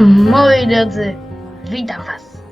Moi drodzy, witam was.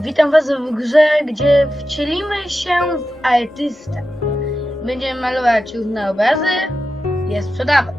Witam was w grze, gdzie wcielimy się w artystę. Będziemy malować różne obrazy, je sprzedawać.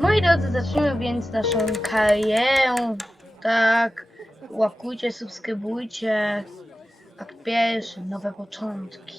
Moi drodzy, zacznijmy więc naszą karierę. Tak, łapkujcie, subskrybujcie. Akt pierwszy, nowe początki.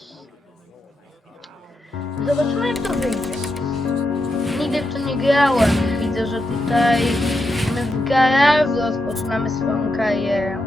Zobaczymy jak to wyjdzie. Nigdy w to nie grałem. Widzę, że tutaj w garażu rozpoczynamy swoją karierę.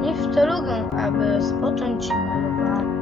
Nie w to lubią, aby rozpocząć malowanie.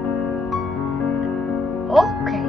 Okej.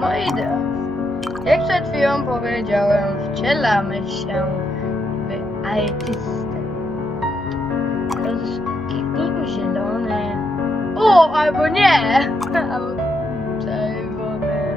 Moi drodzy, jak przed chwilą powiedziałem, wcielamy się w artystę. Kliknijmy zielony. O, albo nie! Albo czerwony.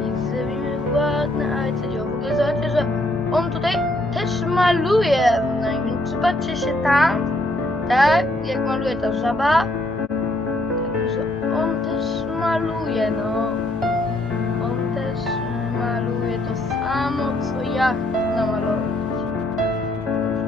I zrobimy ładne arcydzieło. W ogóle zobaczcie, on tutaj też maluje. No i więc przypatrzcie się tam, tak? Jak maluje ta żaba. Także on też maluje, no. On też maluje to samo, co ja namalować.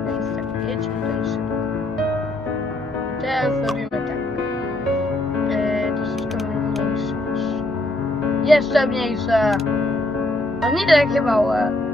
Więc tak, jedźmy tutaj szybko. Teraz robimy tak. Eee, troszeczkę mniejsze. Jeszcze mniejsze. A nie takie małe.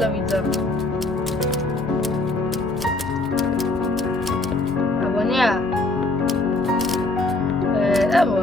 Dla widza. Albo nie. E, albo.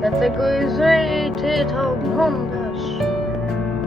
Dlatego jeżeli ty to oglądasz,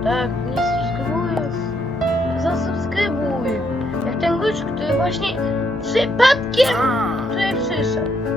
tak, nie subskrybujesz, to zasubskrybuj. Jak ten gość, który właśnie przypadkiem tutaj przyszedł.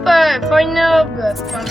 Super, fajny obraz, pan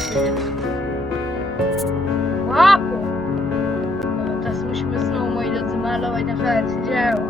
Łapo! No, teraz musimy znowu, moi drodzy, malować nasze arcydzieło.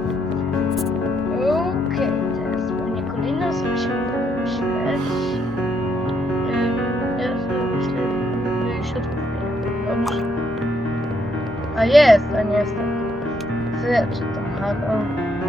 Okej, teraz pewnie kolejna osoba się myśleć. Ja sobie myślę, środków nie. Dobrze. A jest, a nie jestem. Zlepszy to, halo.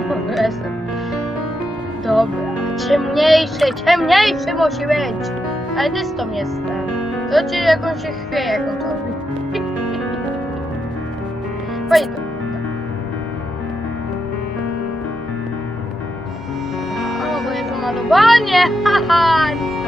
Dobra, jestem. Dobra, ciemniejszy, ciemniejszy musi być. Artystą jestem. Zobaczcie jak on się chwieje, jak on to robi. Fajnie to. O, moje pomalowanie! Haha!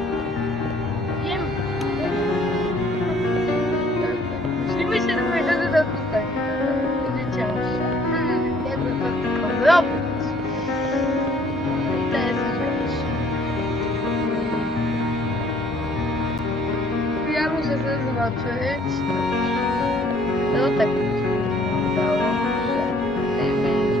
No tak wyglądało, że tutaj będzie.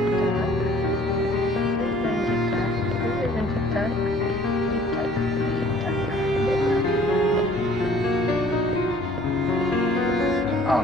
I tak. I tak. O.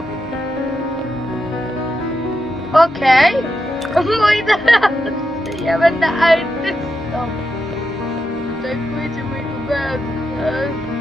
Okej. Bardzo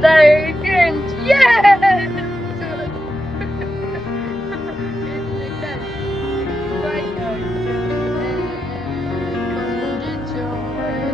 daje pięć. Yes!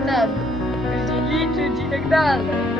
Tak, liczyć i tak dalej.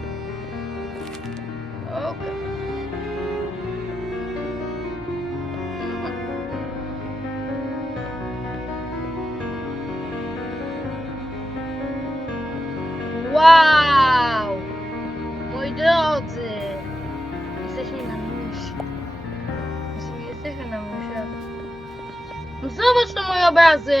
Zobacz na moje obrazy!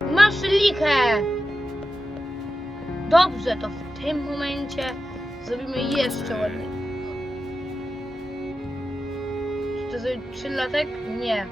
Masz likę! Dobrze, to w tym momencie zrobimy jeszcze ładniej. Czy to zrobić 3 latek? Nie.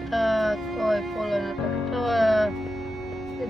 Tak, oj, pole na traktorę.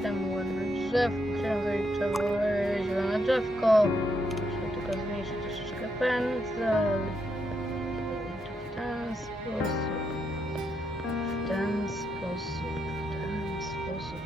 Damy ładne drzewko, chciałem zrobić e, zielone drzewko. Muszę tylko zmniejszyć troszeczkę pędzel. W ten sposób. W ten sposób, w ten sposób.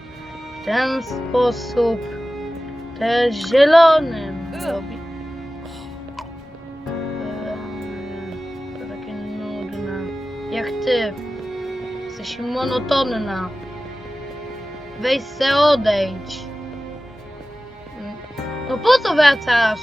W ten sposób. Też zielonym robi. Nudne. Jak ty. Jesteś monotonna. Weź se odejdź. Mm. No po co wracasz?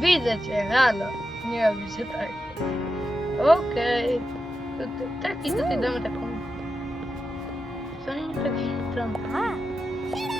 Widzę cię, halo. Nie robi się tak. Okej. Ty- Taki tutaj damy taką. Co nie taki tam.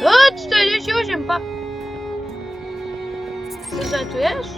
O, 48 pa. Co żartujesz?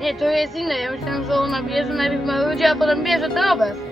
Nie, to jest inne. Ja myślałem, że ona bierze najpierw marudzie, a potem bierze obraz.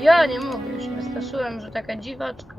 Ja nie mogę, już się wystraszyłem, że taka dziwaczka.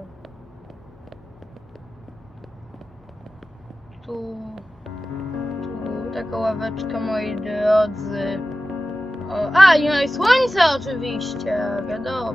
Tu, tu taka ławeczka, moi drodzy. O, a, i no i słońce oczywiście, wiadomo.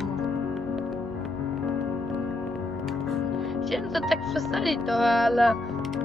Chciałem to tak przestawić to, ale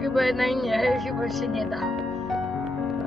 chyba jednak nie, chyba się nie da.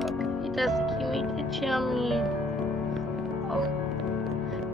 Ok, I teraz takimi dzieciami. O.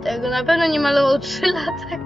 Tego na pewno nie malował 3 lata.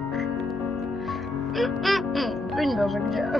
Broń Boże, gdzie?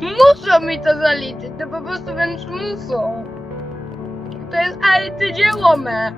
Muszą mi to zaliczyć, to po prostu wręcz muszą. To jest arcydzieło me.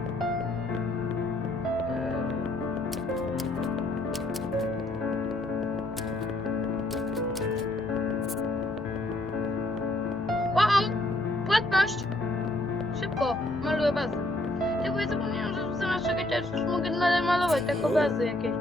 Malować tak obrazy jakieś.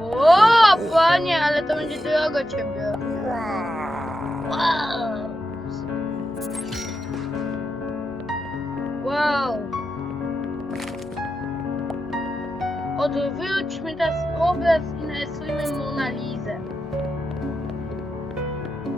O, panie, ale to będzie drogo ciebie. Wow. Wow. Odwróćmy teraz obraz i narysujmy Monalizę.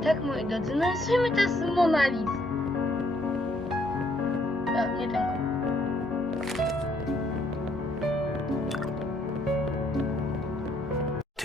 Tak, moi drodzy, narysujmy teraz Monalizę. No, nie ten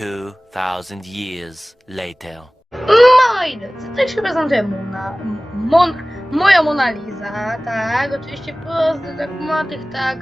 2000 years later. No i drodzy, tak się prezentuje Mona, mon, moja Mona Lisa, tak, oczywiście prosty tak matych, tak,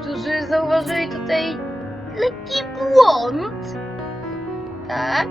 którzy zauważyli tutaj lekki błąd, tak,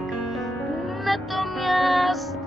natomiast,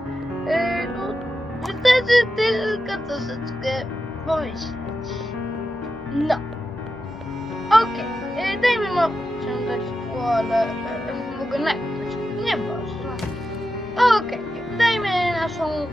yy, no, wystarczy tylko troszeczkę pomyśleć, no, okej, okay. dajmy mu ciągnąć pole, yy mogę napisać, nie ważne. Okej, dajmy naszą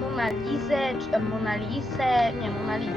Monalizę, czy tam Monalisę, nie Monalizę.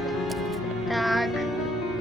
Tak.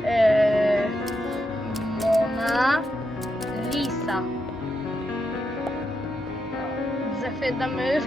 Eee, Mona lisa. No, zachwytamy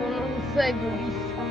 płonącego lisa.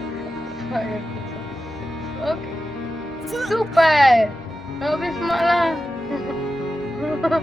Firefoxa. Okej. Super! Robię smala.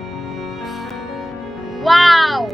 Wow!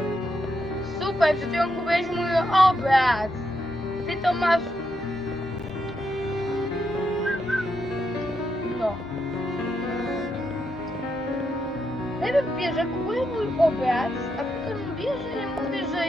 Super, chwilą mówiłeś mój obraz. Ty to masz... No. Najpierw wie, że kupuję mój obraz, a potem że ja mówię, że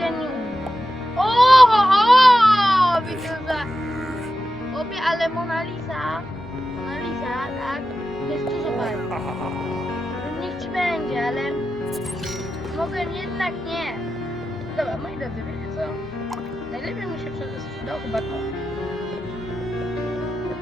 ja nie umiem. O! Widzę, że obie, ale Mona Lisa, Mona Lisa, tak, jest dużo bardziej. Niech ci będzie, ale mogę jednak nie. Dobra, moi drodzy, wiecie co? Najlepiej mi się sprzedał chyba to.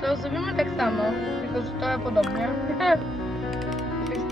To zrobimy tak samo, tylko że trochę podobnie.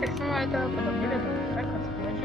Tak samo, ale trochę podobnie, wiadomo, tak? O co chodzi.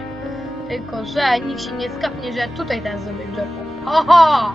Tylko, że nikt się nie skapnie, że tutaj teraz zrobię drzewko. Oho!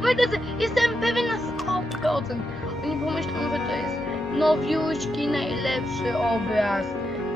Moi drodzy, jestem pewien na 100%. Oni pomyślą, że to jest nowiuśki, najlepszy obraz.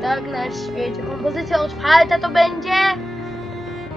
Tak na świecie. Kompozycja otwarta to będzie?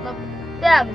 No, ja nie.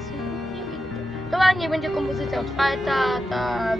To ładnie będzie kompozycja otwarta, tak.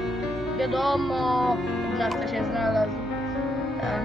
Wiadomo, zawsze się znalazł. Tak.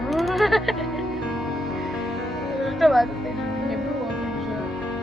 Dobra, tutaj żeby nie było, także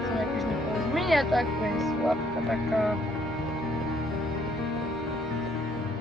są jakieś nieporozumienia, tak, to jest łapka taka.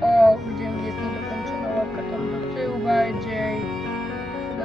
O, gdzie jest niedokończona łapka tam do tyłu bardziej.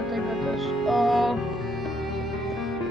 Dlatego też o.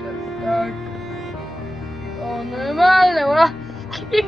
Tak, tak. O, normalne łapki.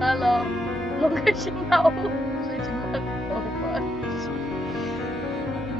Halo, mogę się nauczyć malować.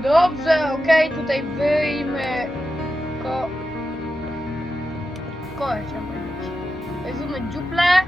Dobrze, okej, tutaj wyjmę ko... Koła chciałam powiedzieć. Weźmy dziuplę.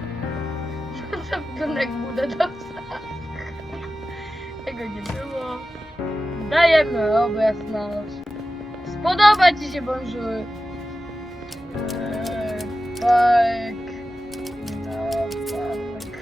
To wygląda jak budę do psa. Tego nie było. Dajemy obraz nasz. Spodoba ci się bonjour. Eee, tak. No, tak.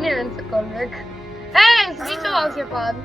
Nie wiem, cokolwiek. Ej, zliczyłam się pan.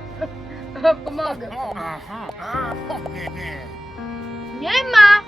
Pomogę. Nie ma!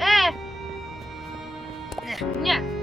E! Nie.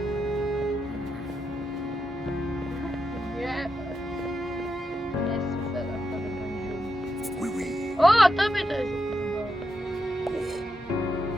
O, tobie to jest.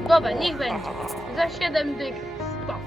Dobra, niech będzie. Za 7 dych. Spoko.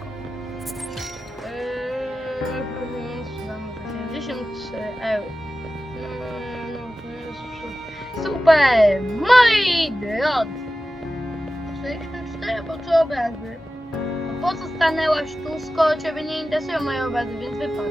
Eee, sprzedamy za 73 euro. Eee, no, to jest przy- Super! Moi drodzy! 64 po trzy obrazy. Po co stanęłaś tu, skoro ciebie nie interesują moje obrazy, więc wypadł.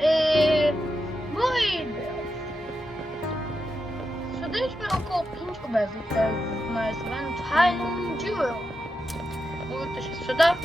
Yy, moi drodzy. Sprzedaliśmy około 5 obrazów z narysowanym czarną dziurą. Może to się sprzeda?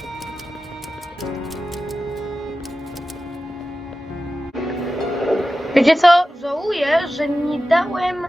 Wiecie co? Żałuję, że nie dałem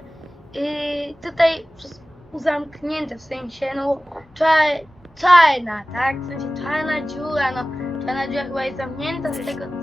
yy, tutaj przez uzamknięte, w sensie no czar, czarna, tak? W sensie czarna dziura, no czarna dziura chyba jest zamknięta z tego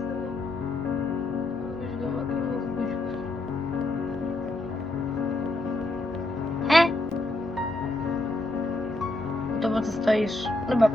stoisz? Dobra.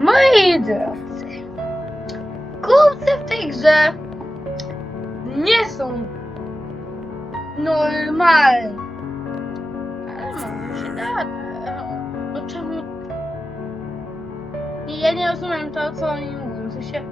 Moi drodzy, kupcy w tej grze nie są normalni. Ale może się da. No czemu? Ja nie rozumiem to, co oni mówią. W sensie,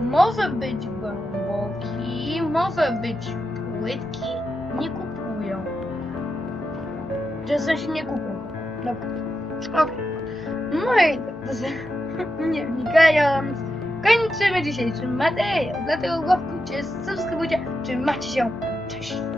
może być głęboki, może być płytki, nie kupują. W sensie nie kupują. Dobra. Okej. No i drodzy, nie wnikając, kończymy dzisiejszy materiał. Dlatego łapkujcie, subskrybujcie, czy macie się. Cześć!